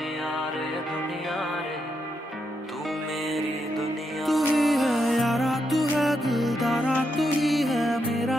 दुनिया रे दुनिया रे तू मेरी दुनिया। तू ही है यारा, तू है दिलदारा, तू ही है मेरा।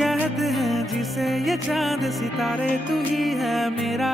कहते हैं जिसे ये चाँद सितारे, तू ही है मेरा।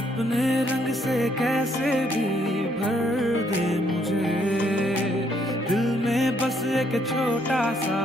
अपने रंग से कैसे भी भर दे मुझे। दिल में बस एक छोटा सा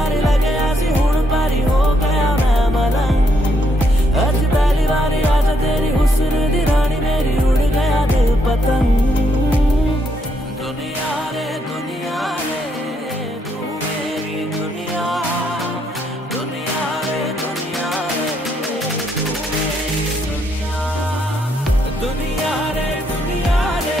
दुनिया रे दुनिया रे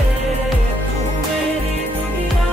तू मेरी दुनिया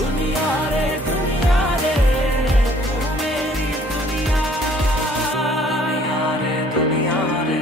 दुनिया रे दुनिया रे तू मेरी दुनिया दुनिया रे दुनिया रे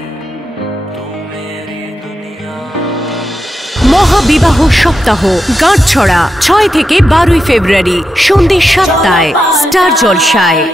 तू मेरी दुनिया মহাবিবাহ সপ্তাহ গাঁটছড়া ছয় থেকে বারোই ফেব্রুয়ারি সন্ধ্যে সাতটায় স্টার জলসায়